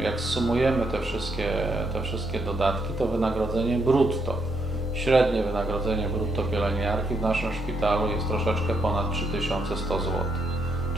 Jak sumujemy te wszystkie, te wszystkie dodatki, to wynagrodzenie brutto, średnie wynagrodzenie brutto pielęgniarki w naszym szpitalu jest troszeczkę ponad 3100 zł.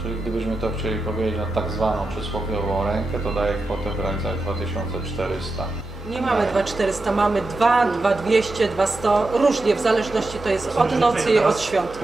Czyli gdybyśmy to chcieli powiedzieć na tak zwaną przysłowiową rękę, to daje kwotę w granicach 2400. Nie mamy 2400, mamy 2, 2200, 200, różnie, w zależności to jest od nocy i od świąt.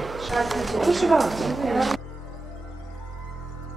Proszę bardzo.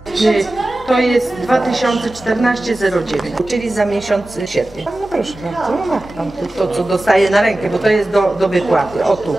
Y, To jest 2014-09, czyli za miesiąc sierpień. No proszę bardzo, no ma pan tu to, co dostaje na rękę, bo to jest do, do wypłaty. O tu.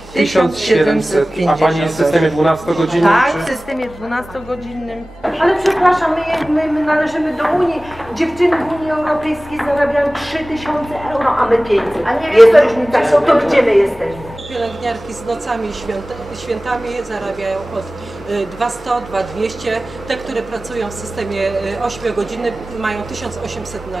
1750. A Pani jest w systemie 12-godzinnym? Tak, czy- w systemie 12-godzinnym. Ale przepraszam, my, my, my należymy do Unii. Dziewczyny w Unii Europejskiej zarabiają 3000 euro, a my 500. A nie jest różnica, to gdzie my jesteśmy? Pielęgniarki z nocami i święta, świętami zarabiają od y, 200, 2200. Te, które pracują w systemie 8 godziny mają 1800 na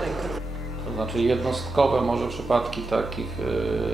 rękę. To znaczy jednostkowe może przypadki takich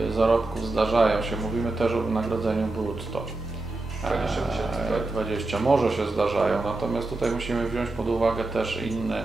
y, zarobków zdarzają się. Mówimy też o wynagrodzeniu brutto. 20 tysięcy, tak? E, 20 może się zdarzają, natomiast tutaj musimy wziąć pod uwagę też inny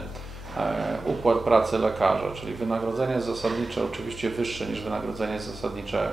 e, układ pracy lekarza, czyli wynagrodzenie zasadnicze oczywiście wyższe niż wynagrodzenie zasadnicze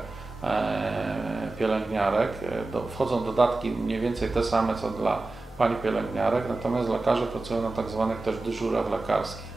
pielęgniarek. E, wchodzą dodatki mniej więcej te same co dla pani pielęgniarek, natomiast lekarze pracują na tak zwanych też dyżurach lekarskich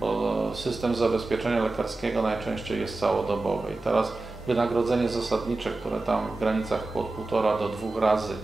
bo system zabezpieczenia lekarskiego najczęściej jest całodobowy. I teraz wynagrodzenie zasadnicze, które tam w granicach od półtora do dwóch razy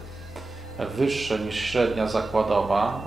wyższe niż średnia zakładowa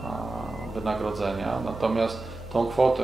wynagrodzenia, natomiast tą kwotę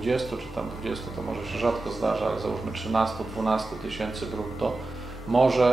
20 czy tam 20 to może się rzadko zdarza, ale załóżmy 13-12 tysięcy brutto, może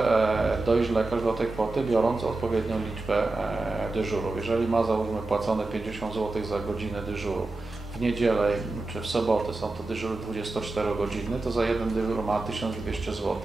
e, dojść lekarz do tej kwoty, biorąc odpowiednią liczbę e, dyżurów. Jeżeli ma załóżmy płacone 50 zł za godzinę dyżuru, w niedzielę czy w sobotę są to dyżury 24 godziny, to za jeden dyżur ma 1200 zł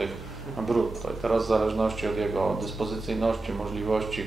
brutto. I teraz w zależności od jego dyspozycyjności, możliwości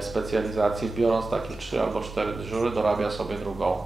specjalizacji, biorąc takie 3 albo 4 dyżury, dorabia sobie drugą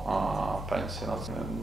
pensję.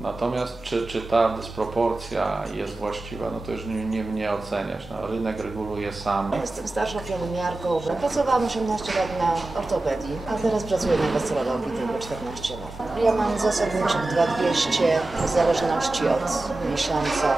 Natomiast czy, czy ta dysproporcja jest właściwa, no to już nie, nie mnie oceniać. No, rynek reguluje sam. Jestem starszą pielęgniarką. Pracowałam 18 lat na ortopedii, a teraz pracuję na gastrologii tylko 14 lat. Ja mam zasadniczych 2200 w zależności od miesiąca.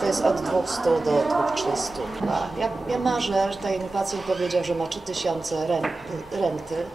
To jest od 200 do 2300. A Ja, ja marzę, że mi pacjent powiedział, że ma 3000 ren, renty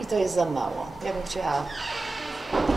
i to jest za mało. Ja bym chciała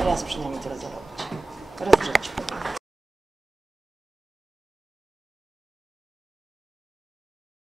raz przynajmniej tyle zarobić. Raz w życiu.